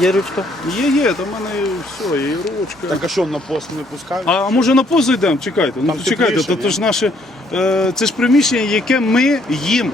Є ручка? Є, є, там в мене все, є і ручка. Так а що на пост не пускають? А, а може на пост зайдемо? Чекайте. Ну, Там чекайте, тепліше, то, то ж наше, е, це ж приміщення, яке ми їм,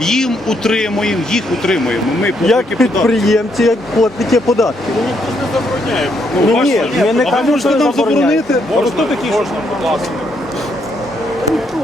їм утримуємо, їх утримуємо. Ми Як платники податків. підприємці, як платники податків. Ну ніхто ж не забороняє. Ну, бачите, ні, ми не а ви кажемо, можете що нам забороняє. заборонити? А Можна, хто такий? ласка.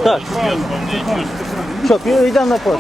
Так, що, йдемо на пост.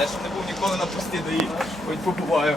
Я ще не ніколи на пості даї, хоч побуваю.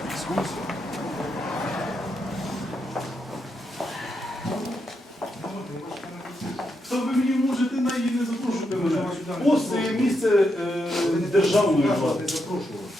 То ви мені можете на її не запрошувати мене. Пост є місце е, державної влади.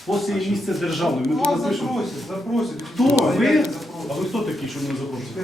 Пост є місце державної. Ми тут напишемо. запросять. Хто ви? А ви хто такий, що мене запросите?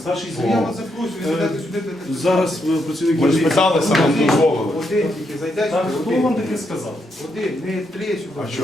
Старший Я звільнений. вас запрошую, ви зайдете сюди, де Зараз е, працівник Ви ж міліції. питалися, нам дозволили. Один тільки зайдете Так, сюди, хто один. вам таке сказав? Один, не три сюди. А що?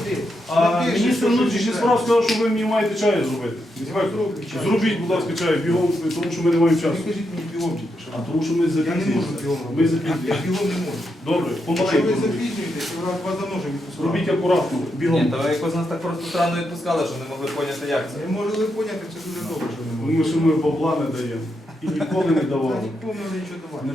Один. А міністр що внутрішніх що справ сказав, що ви мені маєте чаю зробити. Зроблю. Зробіть, будь ласка, чай бігом, тому що ми не маємо Не часу. кажіть мені бігом тільки, що. А тому що ми Я не можу запізнюємося. бігом Ми робити. Я запізнюємося. бігом не можу. Добре, Якщо помаленьку. ви робіть. запізнюєтесь, я вас давно вже відпускав. Робіть акуратно, бігом. та ви якось нас так просто странно відпускали, що не могли поняти, як це. Не можу ви поняти, це дуже добре, що не Тому що ми бабла не даємо. І ніколи не давали. нікому не нічого давати. Не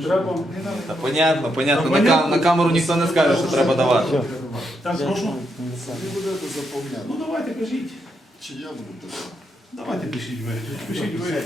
треба? Та понятно, понятно. На, понятно. ка- на камеру ніхто не скаже, що треба давати. Так, прошу. Ви будете заповняти. Ну давайте кажіть. Чи я буду писати? Давайте пишіть ви. Пишіть ви.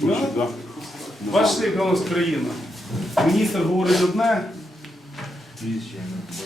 Слушай, да. Бачите, яка у нас країна. Міністр говорить одне,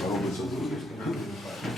Робиться друге.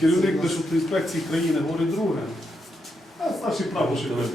керівник Держінспекції країни говорить друге. А старший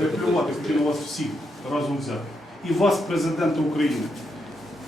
й плювати хотів на вас всіх разом взяти. І вас, президента України.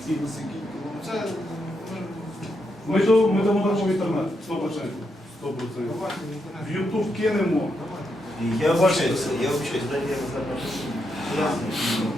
І Це Ми, до, дамо дамо в інтернет. 100%. 100%. в Ютуб кинемо. Я вибачаюся, я вибачаюся, я не знаю.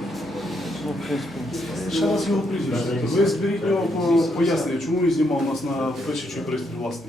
Ще раз його прізвище. Ви зберіть його по- пояснення, чому він знімав нас на пишучий пристрій сьоме.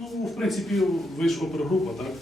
Ну, в принципі, ви ж опергрупа, так?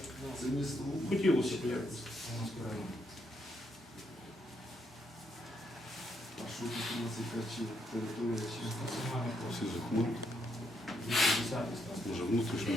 Хотілося б якось. А що тут у нас чи територія чи Всі захмурі. Може внутрішньо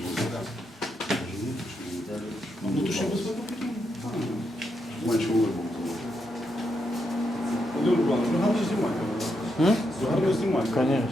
внутрішньо безпека потім. Менше вибух Володимир Іванович, ви гарно знімаєте. М? Гарно знімаєте. Конечно.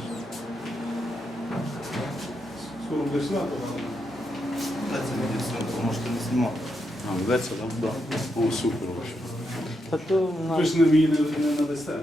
Скоро буде свято. Це не відсунку, можете не знімав. А, ведеться, так? Да? О, супер вообще. Та то на... Ви ж не мені не, не надасте.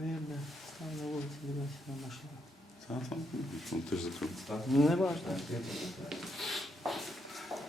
Видно, став на вулиці, дивився на машину. Та там, ну, ти ж закрив. Не важно.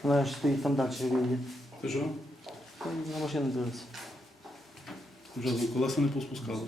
Знаєш, стоїть там далі виїде. Ти що? На машину дивиться. Вже за колеса не поспускали.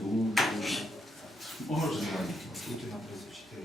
Путіна 34.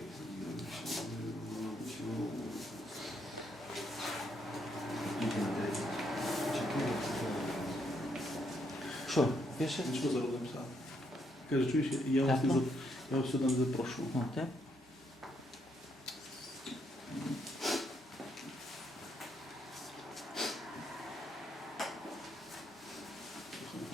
Що, пише? Зараз будемо? Каже, чуєш, я вас, не Так, зап... я його сюди не запрошу. Ну.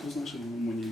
Хто знає, що в мені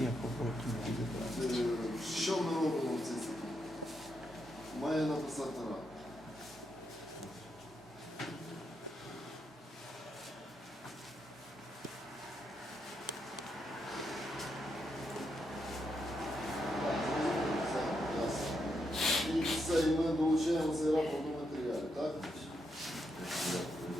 ніякого проти буде. Що ми робимо в цій статті? Має написати рада. Все, і ми долучаємо цей рапорт до матеріалів, так?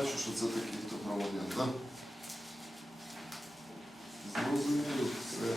Бачу, що це такий то громадян, так? Зрозуміло, все.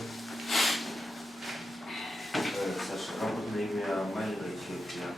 Це ж роботне ім'я Мельника чи як?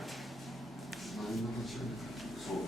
Знаю на начальника. Слово.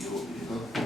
Його Так, так.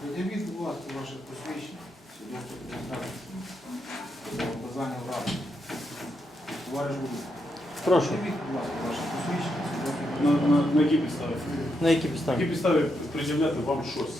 Пред'явіть, будь ласка, ваше посвідчення, свідоцтво реєстрацію. Показання в раду. Товариш Гудин. Прошу. Пред'явіть, будь ласка, ваше посвідчення, На, на, на якій підставі? На які На якій підставі? підставі пред'являти вам щось?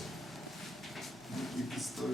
Які підстави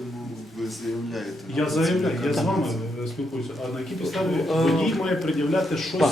ви заявляєте? Я заявляю, я з вами е, спілкуюся. А на якій підставі Е, водій має пред'являти щось Так.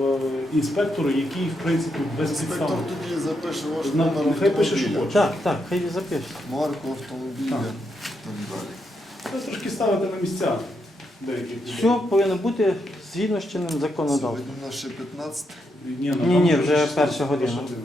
е, інспектору, який, в принципі, без Інспектор підстав. тоді запише ваш На- номер нехай пише, що автомобіля, хоче. Так, так, хай запише. марку автомобіля Так. і так далі. Це трошки ставити на місця деяких людей. Все повинно бути згідно з чинним законодавством. Сьогодні у нас ще 15 Ні, ну, Ні, ні, вже перша година. 16.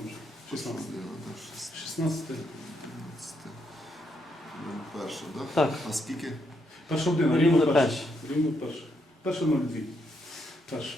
година, так, шість- 16. 11. Ну, Перша, так? Так. А скільки? Перша година, Рівно рівно перша. перша. Рівно перша. Перша 02. Перша.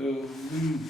Е, м,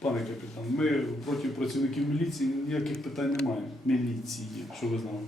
Пане капітан, ми проти працівників міліції ніяких питань не маємо. Міліції, що ви знали.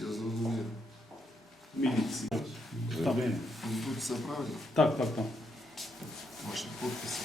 Я зрозумів. Так, ви. Ну, Тут все правильно? так, так. так. Ваші підписи.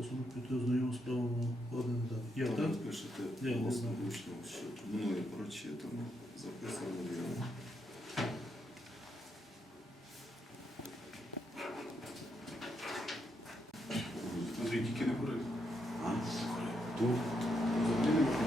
Основно піти ознайом справу вкладений так. Я Там так? пишете Я не знаю. власноручно, що мною прочитано, записано вірно. Андрій, тільки не кури. А? Тут. Взагалі не кури.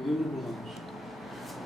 Володимир Богданович,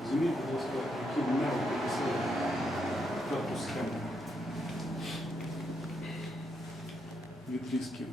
зміть, будь ласка, які не прописали карту схему відрізків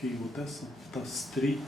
Київ Одеса та Стрій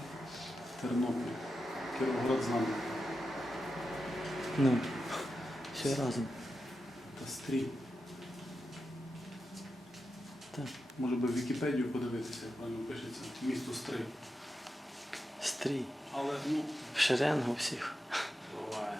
Тернопіль. Кіровоград Знам'я Ну, все разом. та Стрій. Так. Може би в Вікіпедію подивитися, як правильно пишеться. Місто Стрий. Стрій. Але ну, В Шеренгу всіх. буває.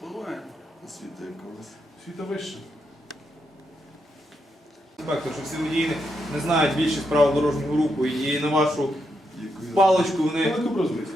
Буває. Освіта якогось. Світа вище. Інспектор, що всі водії не- не знають більшість правил дорожнього руху і на вашу паличку вони. Велику розвитку.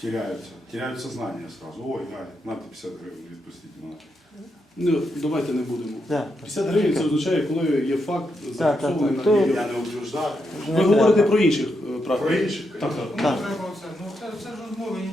Теряются. Теряют сознание сразу. Ой, Галя, надо 50 гривен, відпустіть мене. Ну, давайте не будемо. Да. 50 гривень це означає, коли є факт так, зафіксований так. на То- відео. Я не утверждаю. Ви говорите про інших е, прав. Про інших, Так, так. Ну, треба це, ну це, це ж розмови, ні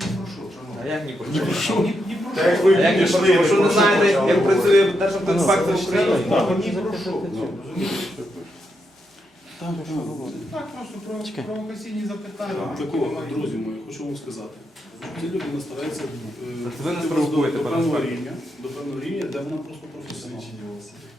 А як ні про що? Та як ви А як ні про що? Що не знаєте, як працює Державтоінспекція Це України? розмови, ні про що. Ну. Розумієте? Так. Так, просто про провокаційні запитання. Такого, друзі мої, хочу вам сказати. Ці людина старається ви не до- спровокуєте, до певного рівня, до певного рівня, де вона просто професіонал.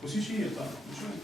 Посвідчення так, звичайно.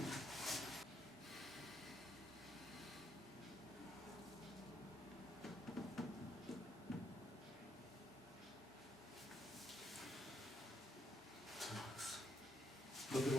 Тут,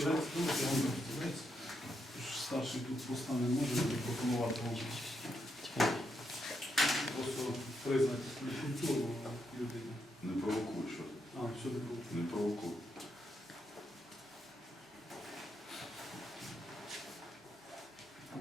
я вам дам стілець. Старший тут постане може пропонувати вам просто признак культуру людини. Не провокуй, що. А, все не було. Не провокуй.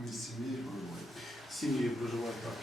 Ви з сім'єю проживаєте? Сім'ї проживають так.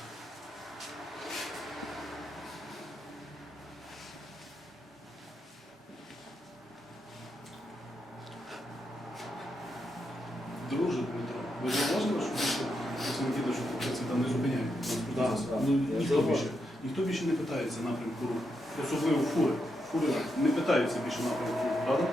Друже Дмитро, ви зауважили, що більше працівники Державтоінспекції там не зупиняють? Да, ну, ніхто більше. Ніхто більше не питається напрямку руху. Особливо фури. Фури не питаються більше напрямку руху, правда?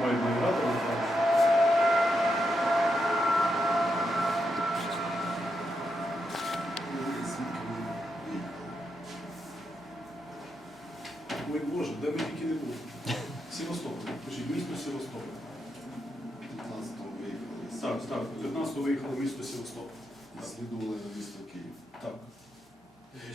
мають награти.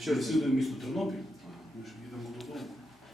Що це? слідуємо місто Тернопіль. Ми ж їдемо додому.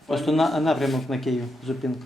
Просто на, напрямок на Київ, зупинка.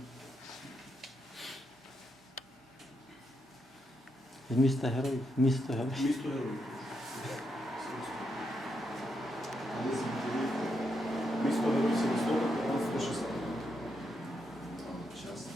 З міста героїв, місто героїв. Місто Героїв. Але? Місто Героїв Севастополь, 15 16. Час.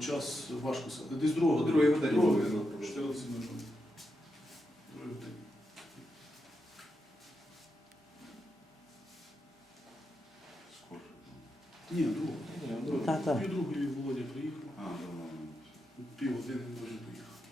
Час важко сказати. Десь другого. Другої, 14 минут. Другої години. Скоро. Ні, другого. Ні, Та, та. Пів другої Володя приїхав. А, давно. Пів години може поїхати.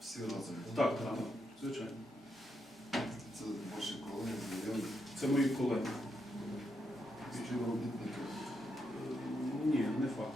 Всі разом. Так, так, так. Звичайно. Це ваші колеги, знайомі, Це мої колеги. співробітники. Е, Ні, не факт.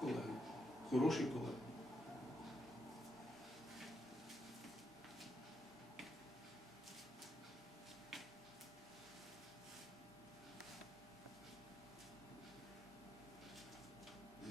Колеги. Хороші колеги.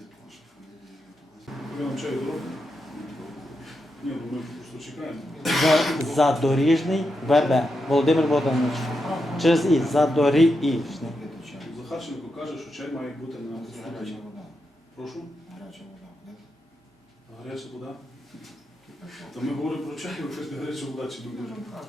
Як ваша фамілія? Ви нам чаю зробите? Ні, ну ми просто чекаємо. За, задоріжний ВБ. Володимир Богданович. Через І. Задоріжний. Захарченко каже, що чай має бути на Гаряча вода. Прошу. Гаряча вода. Гаряча вода. Та ми говоримо про чай, ви щось гаряча вода чи думаєте? вам кажу.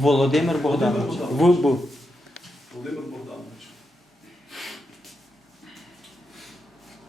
Володимир Богданович. Володимир Богданович.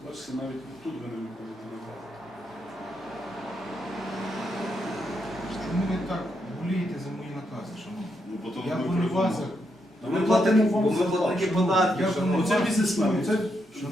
Бачите, навіть тут ви не виконуєте накази. Чому ви так болієте за мої накази, шановні? Ну, потім Я ми вони вас. Ми ми платимо, платимо бо вам ми зарплату. платники податків, Я шановні. Оце бізнесмен, це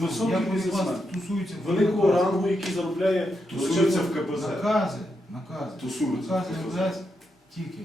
високий як вони вас бізнесмен. тусуються? Великого рангу, який заробляє Тусуються в КПЗ. Накази, накази. Тусуються. Накази МВС тільки.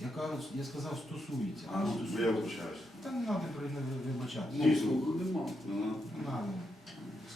Я, кажу, я сказав, стосується. А, не ну, я стосується. вибачаюсь. Та не треба вибачати. Дійсно, нема. Ну, ну. Не треба.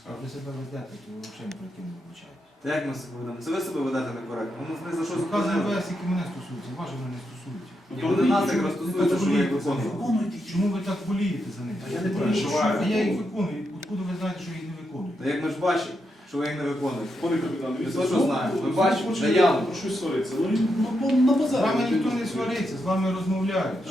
Як ви себе ведете, то ви взагалі про ким не вибачаєте. Та як ми себе ведемо? Це ви себе ведете некоректно. Ну, ми за що Накази зупинили? МВС, які мене стосуються, ваші мене не стосуються. Ні, вони нас якраз стосуються, що ви їх виконуєте. Виконуйте. Чому ви так болієте за них? Та я не переживаю. А я їх виконую. Откуда ви знаєте, що я їх не виконую? Та як ми ж бачимо, що ви їх не виконуєте. Пане капітан, Ми точно знаємо. Ми бачимо, наявно. Про щось свариться. Ну, ну, ну, на З базарі. вами ніхто не свариться, з вами розмовляють. Та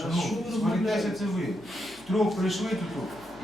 Шановні, що ви сваритеся розмовляєте? це ви. Трьох прийшли тут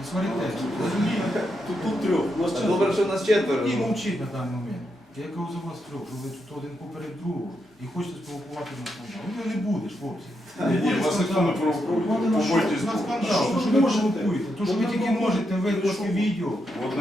і сваритеся. Розумієте? Тут, тут трьох. У нас А четверо. Добре, що нас четверо. І мовчіть на даний момент. Я кажу за вас трьох, що ви тут один поперед другого і хочете спровокувати на скандал. Ну не будеш, хлопці. Ні, ні, вас ніхто не провокує. Побойтесь На скандал, Що то, що ви провокуєте, то, що ви тільки можете, ви трошки відео. От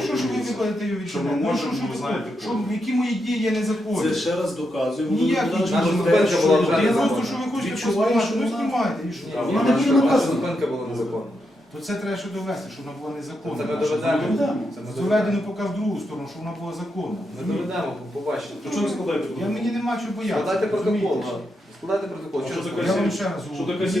що ж ви подивіться. викладете його Що ми можемо, ви знаєте, що, які мої дії є незаконні? Це ще раз доказує. Ніяк Володимир нічого. Богданович, Наша що зупинка була людина- вже Просто що ви хочете Відчуваю, поспівати, що ну вона- знімайте. і що? Ні, А ні, вона не наша- наша наказана. зупинка була незаконна. То це треба ще довести, що вона була Це незаконна. ми наша доведемо. Це ми Доведено поки в другу сторону, що вона була законна. Ми доведемо, побачите. То чого ви складаєте? Я мені нема чого боятися. Складайте протокол. розумієте? Складайте протокол. А Що що це таке? Я вам ще раз Що говорю. таке Мені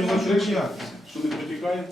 нема чого боятися. Що не протікає?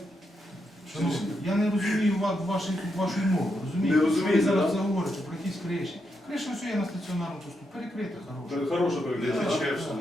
Шановні, Я не розумію ва- вашої, вашої мови. Розумієте? Не Що ви зараз да? заговорите про якісь криші. Криша все є на стаціонарному посту. Перекрита хороша. Це Хороша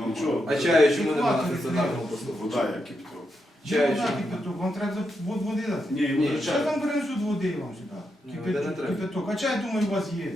Нічого. А чаю чому немає на стаціонарному посту? Вода, як кипяток. Чаю Чаю, чому? кипяток. Вам треба за- вод- води дати. Ні, йому Ні, не Ще чай. вам принесуть води вам сюди. Ні, Кипяток, води не треба. кипяток. А чай, думаю, у вас є.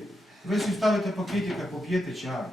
Ви собі ставите пакетик, а поп'єте чай.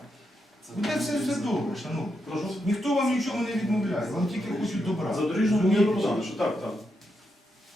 Буде все, все добре, шановні. Прошу. Ніхто вам нічого не відмовляє, вам тільки хочуть добра. Задоріжного Розумієте? Володимир Богданович, що так, так.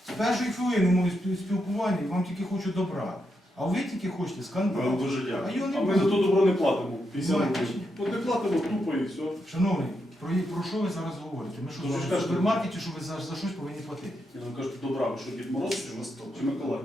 З першої хвилини моєї спіл- спілкування вам тільки хочуть добра. А ви тільки хочете Ми вам скандал. дуже А не А ми за буде. то добро не платимо. 50 Знаєте років. От не платимо тупо і все. Шановний, про, про що ви зараз говорите? Ми що, Дуже в супермаркеті, що ви за, за щось повинні платити? Я нам кажуть, добра, ви що, Дід Мороз чи Мосток? Чи Миколай?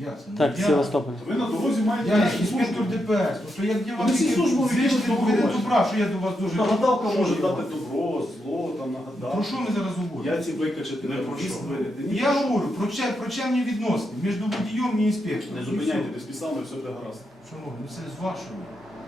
Я не- Так, я, Севастополь. Ви на дорозі маєте я нести інспектор. ДПС. Тобто як я вам всі тільки службові зичити відомості повинен бачите. добра, що я до вас дуже... Нагадалка Що може я? дати добро, зло, там. Про що ми зараз говоримо? Я ці викачати, Не про що. Я говорю про, че- про чемні відносини між водієм і інспектором. Не зупиняйте все. без писами, все буде гаразд. Шановні, ну це з вашої.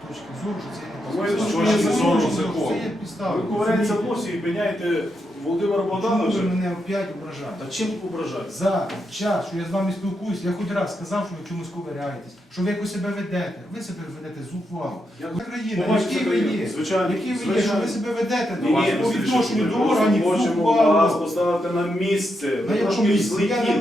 Точки зору, що це є Моє не точки зору закон. Це є підстава. Ви ковиряєтеся в носі і пиняєте Володимира Чому ви Богдановича. мене опять ображаєте? Та чим ображаєте? За час, що я з вами спілкуюсь, я хоч раз сказав, що ви чомусь ковиряєтесь, що ви якось себе ведете. Ви себе ведете зухвало. Я Країна, побачив які ви країну. є? Звичайно. Які ви є, що звичайно. ви себе ведете Ні, ні, по відношенню до органів Хочемо вас поставити на місце. На якому місці? Я на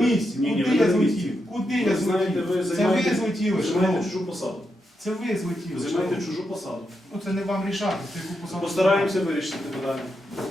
місці. Куди я злетів? Куди я злетів? Це ви злетіли, шановні. чужу посаду. Це ви злетіли. шановні. чужу посаду. Ну це не вам рішати, це яку посаду. Постараємося вирішити питання.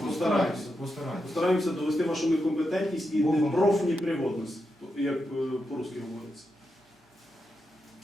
Постараємося. Постараємося. Постараємося. Довести вашу некомпетентність і Богом. профнепригодність, як е, по-русски говориться.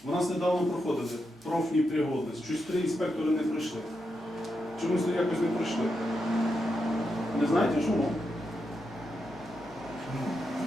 У нас недавно проходили профнепригодність. Щось три інспектори не пройшли. Чомусь якось не пройшли. Не знаєте чому?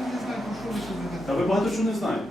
Я не знаю, про що ви тут ведете. Та ви багато чого не знаєте.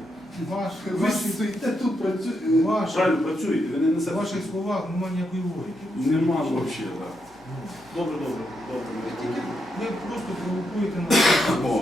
Ваш, Ви ваші, стоїте тут, працюєте. Ваше. Правильно працюєте, ви не в несете. ваших словах немає ніякої логіки. Нема Вообще, да. Ну, Добре, добре, добре. Тільки ви просто провокуєте на О,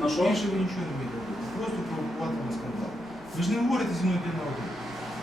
На що? Більше ви нічого не вмієте робити. Просто провокувати на скандал. Ви ж не говорите зі мною один на один.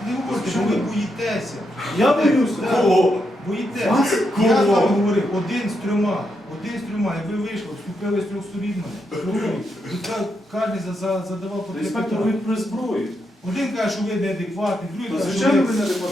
Не говорите, що ви боїтеся. Я боюсь. Кого? Боїтеся. Вас? Я з Кого? вами говорив один з трьома. Один з трьома. І ви вийшли, вступили з трьох сторін Кожен за- за- задавав по Інспектор, ви при зброї. Один каже, що ви неадекватний, другий каже, що ви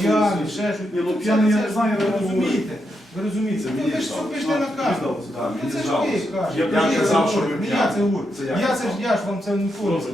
п'яний, ще щось. Ну, п'яний я не знаю, я не ви розумієте? Ви розумієте? Ну, ви ж здалося. пішли на Мені камеру. здалося, так, Ну, це ж ви кажете. Я Ви не ж казав, що ви. Не я це говорю. Це я Я це ж я ж вам це не форму. добре.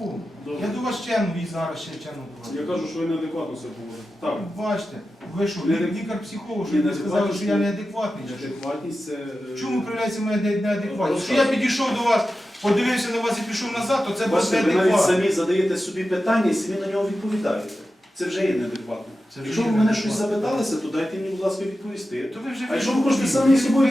Ну. Добре. Я до вас чемно і зараз ще чемно вас. Я кажу, що ви неадекватно себе говорите. Так. Бачите, ви що, Не- лікар-психолог, що Ні, ви сказали, що я неадекватний. чи що? Це... е, чому проявляється моя не- неадекватність? Що я підійшов до вас, подивився на вас і пішов назад, то це просто Бачите, ви навіть неадекватно. самі задаєте собі питання і самі на нього відповідаєте. Це вже є неадекватно. Це Якщо ви мене щось запиталися, то дайте мені, будь ласка, відповісти. То ви вже А якщо ви хочете самі з собою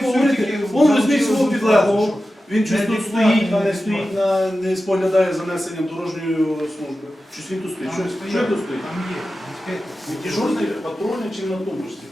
поговорити, вон візьміть свого підлеглого. Він щось тут стоїть, а не стоїть, на, не споглядає за несенням дорожньої служби. Щось він тут стоїть. Що, тут стоїть? Там є, інспектор. Дежурний, патрульний чи на тумбочці?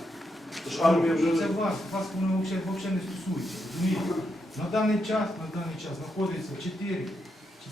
Тож армія вже... Це вас, вас воно взагалі, взагалі не стосується. Розумієте? На даний час, на даний час знаходиться 4,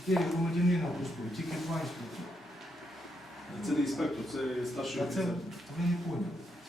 4 громадянина пустують, тільки два інспектори. Це не інспектор, це старший це офіцер. ви не поняли.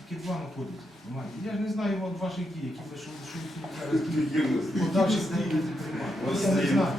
Тільки два находять. Понимаєте? Я ж не знаю от ваших дій, які ви що, що ви тут зараз подальші стаєте приймати. Я не знаю.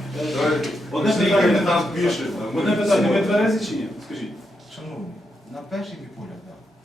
Одне питання. Одне питання, ви тверезі чи ні? Скажіть. Шановні, на перший мій погляд,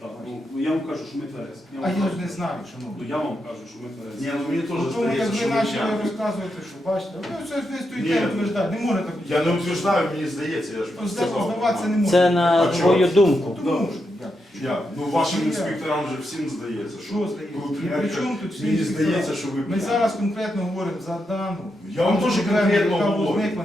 так. Ну, я вам кажу, що ми тверезі. Я А вам я ж не знаю, Ну, шановні. я вам кажу, що ми тверезі. Ні, ну мені теж Ну, тому як здається, ви що ви п'яний. що бачите, ви все ви стоїте Ні. утверждати, не можна так. Я не утверждаю, мені здається, я ж Ну, сказав. Здаватися не можна. Це на А твою думку. Тому що, як? Я, ну вашим Я. інспекторам вже всім здається, Що здається? При чому тут всі Мені здається, що ви Ми зараз конкретно говоримо за дану. Я вам теж конкретно яка говорю. зникла,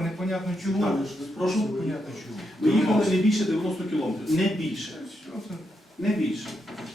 непонятно чого. Так, прошу. Непонятно чого. Ми їхали не більше 90 кілометрів. Не більше. Що це? Не більше.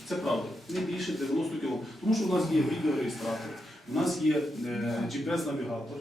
Це правда. Не більше 90 кілометрів. Тому що у нас є відеореєстратор, у нас є е, GPS-навігатор.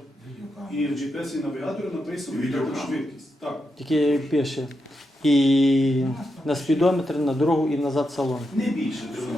І в GPS-навігаторі написано Відеокамера. швидкість. Так. Тільки пише. І на спідометр, на дорогу і назад салон. Не більше 90.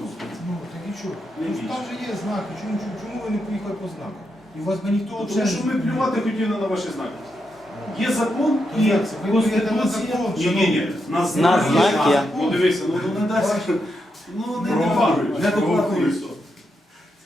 Ну, так і? Не Ну, більше. Там же є знаки. Чому, чому, чому ви не поїхали по знаках? І вас би ніхто Тому взагалі що ми плювати хотіли на ваші знаки. Є закон і Конституція. Ні, ні, ні. На На знаки. знаки. Ну дивися, ну, не дасть. Ну не Провокують, не все.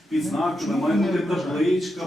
Під знаками має бути табличка,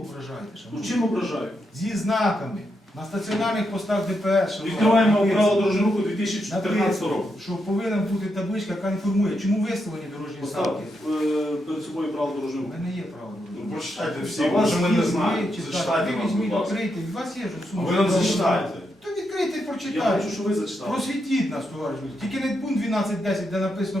ображаєте, Ну чим ображаю? Зі знаками. На стаціонарних постах ДПС. Відкриваємо право дорожнього руху 2014 року. Що повинна бути табличка, яка інформує, чому виставлені дорожні Постав знаки. е, перед собою право дорожнього У руху. мене є право Ну, дорожнього. прочитайте всі, може ми не знаємо. Ви Зачитайте ви нам, будь візьміть, ласка. відкрийте, у вас є ж А ви нам зачитайте. То відкрийте і Я прочитайте. хочу, щоб ви зачитали. Просвітіть нас, товариш. Тільки не пункт 12.10, де написано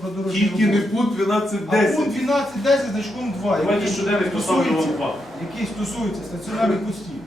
про дорожній Тільки не пункт А 12.10. пункт 12.10 значком 2. Давайте який щоденник поставлю вам стосується- два. який стосується стаціонарних постів.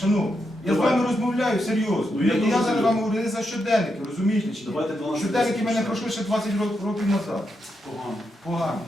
Шановні, я з Давайте. вами розмовляю серйозно. Ну, я я дуже зараз вам говорю не за щоденники, розумієте? чи ні? Давайте 12 Щоденники мене почнемо. пройшли ще 20 рок- років назад. Погано. Погано.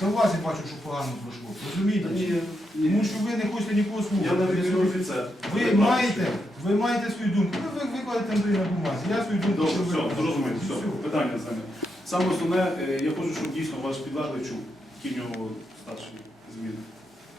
Це у вас я бачу, що погано пройшло. Розумієте? Та ні? ні, Тому що ви не хочете нікого Я слухати. на Ви відміну офіцер. Ви маєте, ви маєте свою думку. Ви ви- викладете Андрій на бумазі. Я свою думку Добре, що все, викладу. зрозуміло, все, Все. питання з ними. Саме основне, е, я хочу, щоб дійсно ваш підлеглий чув, які в нього старші зміни.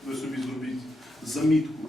Ви собі зробіть замітку.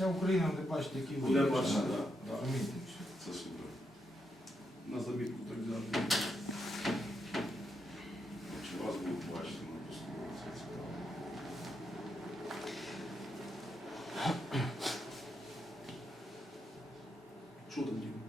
Вся Україна буде бачити, які Буде вулиці. бачити, да, Це супер. На замітку так взяти. Якщо вас будуть бачити, на постійно цікаво. Що там діло?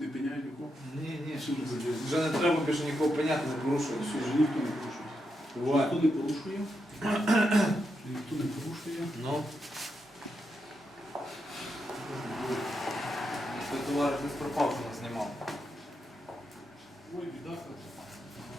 Не піняє нікого? Ні, ні, вже не треба більше нікого поняти, не порушує. Всю ж ніхто не порушує. Ніхто не порушує. Ніхто не порушує. Ну, товариш десь пропав, що нас знімав. Ой, біда.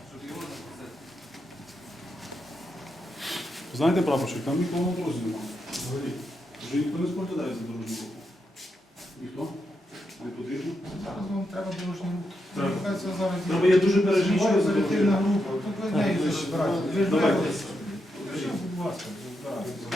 Щоб його. Знаєте, прапорщик, там нікого на дорозі немає. Взагалі. Вже ніхто не споглядає за дорожнім рухом. Ніхто? Не потрібно? Зараз вам треба дорожній рух. Треба. Зараз Треба, я дуже переживаю за оперативна дорожнім група. Тут ви нею. Ви ж Давайте. вибрали. Будь ласка, розбирайтеся.